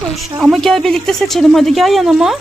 koşalım. Ama gel birlikte seçelim. Hadi gel yanıma.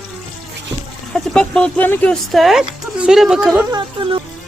Hadi bak balıklarını göster. Söyle bakalım.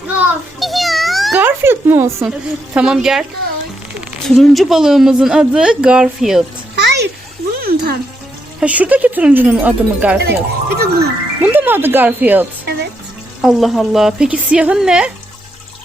Yok. Garfield mu olsun? Tamam gel. Turuncu balığımızın adı Garfield. Hayır. Bunun tam. Ha şuradaki turuncunun adı mı Garfield? Evet. Bir de bunun. Bunda mı adı Garfield? Evet. Allah Allah. Peki siyahın ne?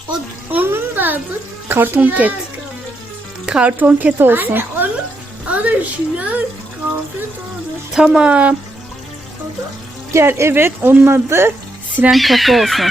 O, onun da adı. Karton ket. Karton ket olsun. Anne onun adı doğru. Tamam. Gel evet onun adı Siren Kafa olsun.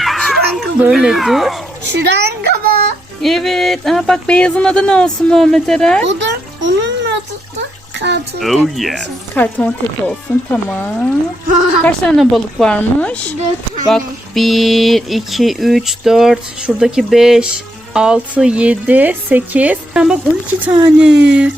Böyle dur. Şilan kahve. Evet. Aha, bak beyazın adı ne olsun Muhammed Eren? O da onun adı da karton. Oh yeah. Karton ket olsun. Tamam. Kaç tane balık varmış? Dört tane. Bak 1, 2, 3, 4, şuradaki 5, 6, 7, 8. Ben bak 12 tane.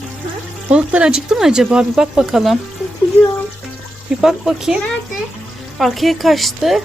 Balıklar acıktı mı acaba? Bir bak bakalım. Biliyorum. Bir bak bakayım. Nerede? Arkaya kaçtı.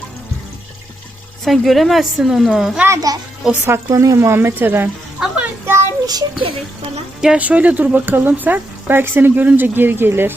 Sen göremezsin onu. Nerede? O saklanıyor Muhammed Eren. Ama gelmişim gerek bana. Gel şöyle dur bakalım sen. Belki seni görünce geri gelir.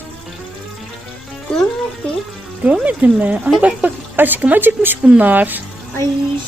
Görmedi. Görmedin mi? Ay bak bak aşkım acıkmış bunlar. Ay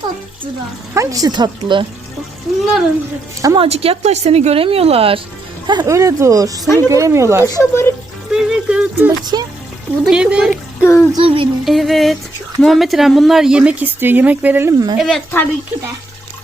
çok tatlılar. Hangisi tatlı? Bak bunların hepsi. Ama acık yaklaş seni göremiyorlar. Heh öyle dur. Seni göremiyorlar. Bu kabarık beni gördü. Bakayım. Bu da Evet. kabarık gördü beni. Evet. Muhammed Eren bunlar yemek istiyor. Yemek verelim mi? Evet tabii ki de.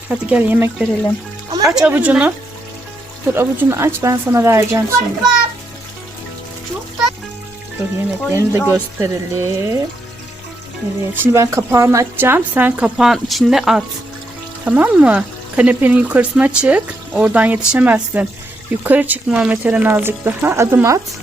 Hadi gel yemek verelim. Ama Aç avucunu. Dur avucunu aç ben sana vereceğim şimdi. Bak. Çok da Dur yemeklerini de gösterelim. Evet. Şimdi ben kapağını açacağım. Sen kapağın içinde at. Tamam mı? Kanepenin yukarısına çık. Oradan yetişemezsin. Yukarı çık Muhammed Eren azıcık daha. Adım at.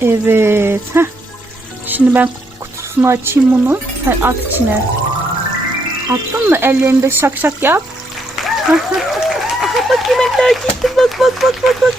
Evet. Heh. Şimdi ben kutusunu açayım bunu. Sen at içine. Attın mı? Ellerinde şak şak yap. Bak yemekler gitti. Bak bak bak bak bak.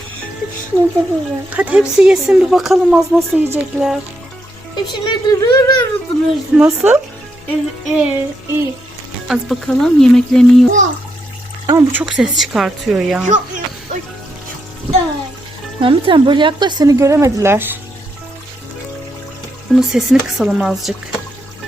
Hadi hepsi yesin bir bakalım az nasıl yiyecekler. Hepsine duruyoruz. Nasıl? Evet, iyi. Az bakalım yemeklerini yiyor. Ama bu çok ses çıkartıyor ya. çok. Mehmet sen böyle yaklaş seni göremediler. Bunun sesini kısalım azıcık.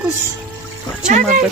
Kuş. Nereden?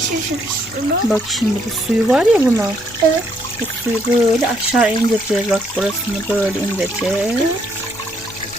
Bak şimdi bu suyu var ya bunun. Evet. Bu suyu böyle aşağı indireceğiz. Bak burasını böyle indireceğiz.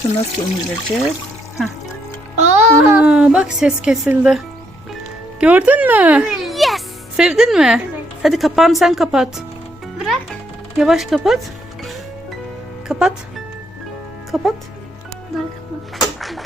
Bu nasıl indireceğiz? Heh. Aa. Aa, bak ses kesildi. Gördün mü? Yes. Sevdin mi? Hadi kapağını sen kapat. Bırak. Yavaş kapat. Kapat. Kapat. Bırak.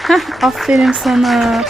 Heh, aferin sana.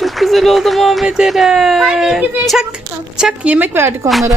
Çok güzel oldu Muhammed Eren. Çak. Çak yemek verdik onlara.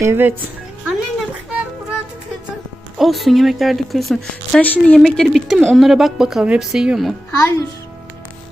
Evet. Anne ne kadar burada kötü. Olsun yemekler dökülsün. Sen şimdi yemekleri bitti mi? Onlara bak bakalım. Hepsi yiyor mu? Hayır.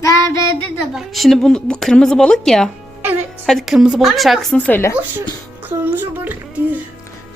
Nerede de bak. Şimdi bu, bu kırmızı balık ya. Evet. Hadi kırmızı balık Anne, şarkısını söyle. Bu kırmızı balık değil.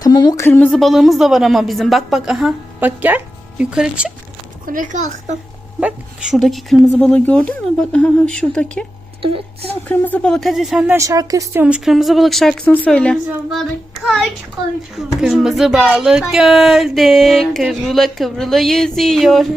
Tamam o kırmızı balığımız da var ama bizim. Bak bak aha. Bak gel. Yukarı çık. Kule kalktım. Bak şuradaki kırmızı balığı gördün mü? Bak aha şuradaki. Evet. Ha, o kırmızı balık hadi senden şarkı istiyormuş. Kırmızı balık şarkısını söyle. Kırmızı balık kaç kaç Kırmızı balık gölde kıvrıla kıvrıla yüzüyor.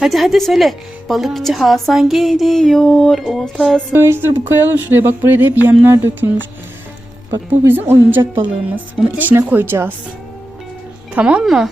Hadi hadi söyle. Balıkçı Hasan geliyor. Oltası. Dur bu koyalım şuraya. Bak buraya da hep yemler dökülmüş. Bak bu bizim oyuncak balığımız. Bunu içine koyacağız. Tamam mı?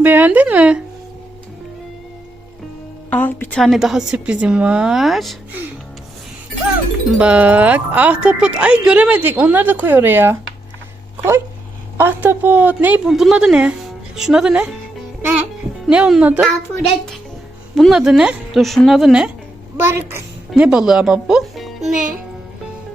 Beğendin mi? Al bir tane daha sürprizim var. Bak ahtapot. Ay göremedik. Onları da koy oraya. Koy. Ahtapot. Ne bu? Bunun adı ne? Şunun adı ne? Ne? Ne onun adı? Apulet. Bunun adı ne? Dur şunun adı ne? Balık. Ne balığı ama bu? Ne?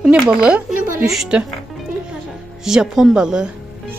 Bu ne balığı? Ne balık? Düştü. Ne balık? Japon balığı.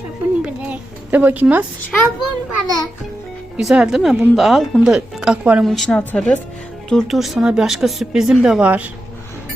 Şapon balık. De bakayım az. Şapon balık. Güzel değil mi? Bunu da al. Bunu da akvaryumun içine atarız. Dur dur sana başka sürprizim de var.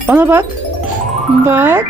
Bana bak. Bak.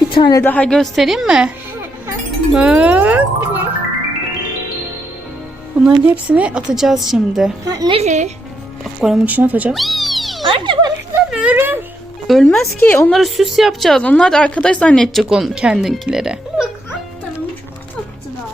Bir tane daha göstereyim mi? Bak. Bunların hepsini atacağız şimdi. Ha, nereye? Akvaryumun içine atacağız. Anne balıklar ölür. Ölmez ki. Onları süs yapacağız. Onlar da arkadaş zannedecek onu kendinkileri. Bak atlarım çok tatlılar.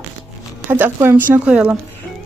Hadi akvaryum içine koyalım.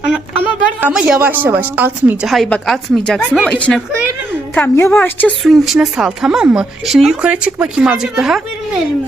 Ana, ama ben Ama yavaş yavaş atmayacak. Hayır bak atmayacaksın ama içine. koyarım? Tamam yavaşça suyun içine sal tamam mı? Şimdi yukarı çık bakayım azıcık daha.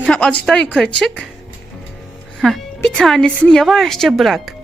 Tamam azıcık daha yukarı çık. Heh, bir tanesini yavaşça bırak.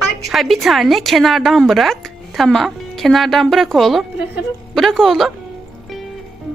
Aç. Hayır bir tane kenardan bırak. Tamam. Kenardan bırak oğlum. Bırakırım. Bırak oğlum.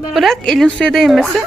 Bırak. Elin suya değmesin.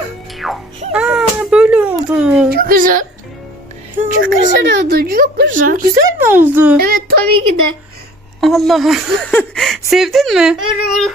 Aa böyle oldu. Çok güzel. Çok güzel oldu. Çok güzel. Güzel mi oldu? Evet tabii ki de. Allah. Sevdin mi?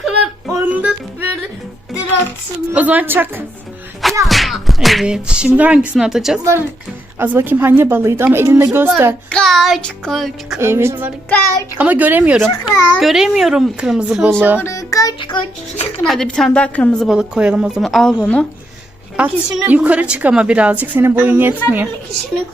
Kadar onda böyle diratsın. O zaman çak. Ya. Evet. Şimdi hangisini atacağız? Balık. Az bakayım hangi balıydı ama elinde göster. Kaç kaç kaç. Evet. Balık, Kaç Ama göremiyorum. kaç. Göremiyorum kırmızı balığı. Kaç kaç. Hadi bir tane daha kırmızı balık koyalım o zaman. Al bunu. At. İkisini Yukarı çık ama birazcık. Senin boyun yetmiyor. Bunların ikisini.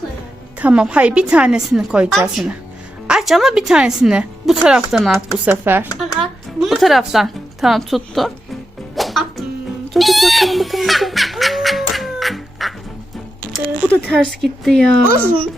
Tamam. Hayır bir tanesini koyacağız Aç. şimdi. Aç ama bir tanesini. Bu taraftan at bu sefer. Aha, bunu Bu taraftan. Tamam tuttu. attım. Dur dur bakalım bakalım bakalım. Aa, Bu da ters gitti ya. Olsun.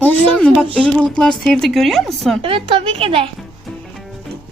Olsun mu? Bak öbür balıklar sevdi görüyor musun? Evet tabii ki de.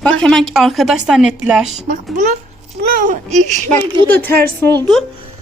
Bak hemen arkadaş zannettiler. Bak bunu bunu Bak bu da ters oldu.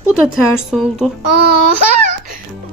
Bu da ters oldu. Aha.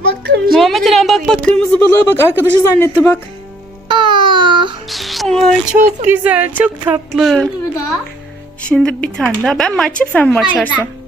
Bak kırmızı. Muhammed Eren bak bak kırmızı balığa bak arkadaşı zannetti bak. Aa. Ay çok güzel çok tatlı. Bir daha. Şimdi bir tane daha ben mi açayım sen mi Hayır, açarsın?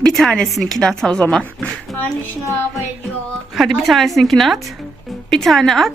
Bir tanesininkini at o zaman. Anne şunu hava ediyor. Hadi bir tanesininkini at. Bir tane at.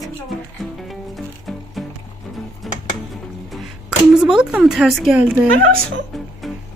Kırmızı balık da mı ters geldi?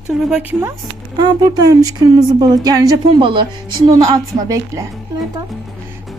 Dur bir bakayım az. Aa buradaymış kırmızı balık. Yani Japon balığı. Şimdi onu atma bekle. Neden?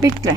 Bekle.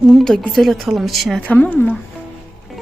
Bunu da güzel atalım içine tamam mı?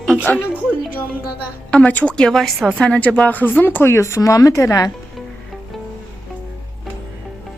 İçine koyacağım da. Ama çok yavaş sal. Sen acaba hızlı mı koyuyorsun Muhammed Eren?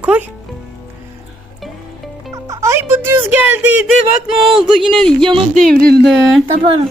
Koy. Ay bu düz geldiydi. Bak ne oldu. Yine yana devrildi. Tabanım.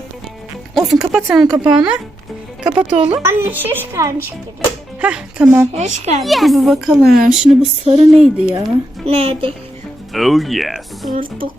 Olsun kapat sen kapağını. Kapat oğlum. Anne şiş karnı çekelim. Heh tamam. Şiş karnı. Dur bir bakalım. Şimdi bu sarı neydi ya? Neydi? Oh yes. Unuttuk.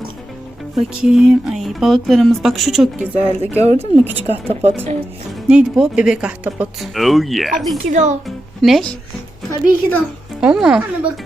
Bakayım. Ay balıklarımız. Bak şu çok güzeldi. Gördün mü küçük ahtapot? Evet. Neydi bu? Bebek ahtapot. Oh yes. Tabii ki de o. Ne? Tabii ki de o. O mu? Anne bak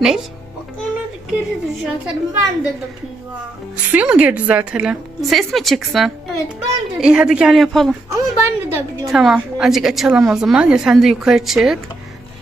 Ne? Bak onu geri düzeltelim. Ben de yapıyorum. Suyu mu geri düzeltelim? Ses mi çıksın? Evet ben de. İyi hadi gel yapalım. Ama ben de yapıyorum. Tamam. Azıcık açalım o zaman. Ya sen de yukarı çık.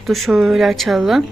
Dur şöyle açalım.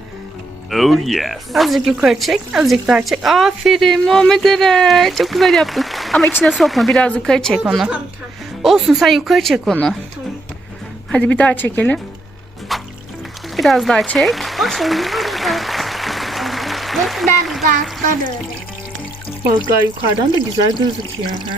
Oh yes. Azıcık yukarı çek. Azıcık daha çek. Aferin Muhammed Eren. Çok güzel yaptın. Ama içine sokma. Biraz yukarı çek onu. Tamam tamam. Olsun sen yukarı çek onu. Tamam. Hadi bir daha çekelim. Biraz daha çek. Olsun. burada. Bak ben daha öyle. Balıklar yukarıdan da güzel gözüküyor. Ha.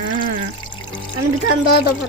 Anne bir tane daha da var.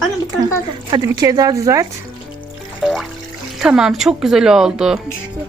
Anne bir tane daha da Hadi bir kere daha düzelt. Tamam çok güzel oldu. düştü.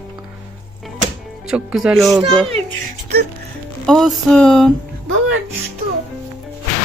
Çok güzel oldu. Anne düştü. Olsun. Baba düştü.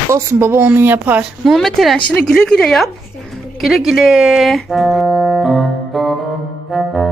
Olsun baba onu yapar. Muhammed Eren şimdi güle güle yap. Güle güle. Thank you.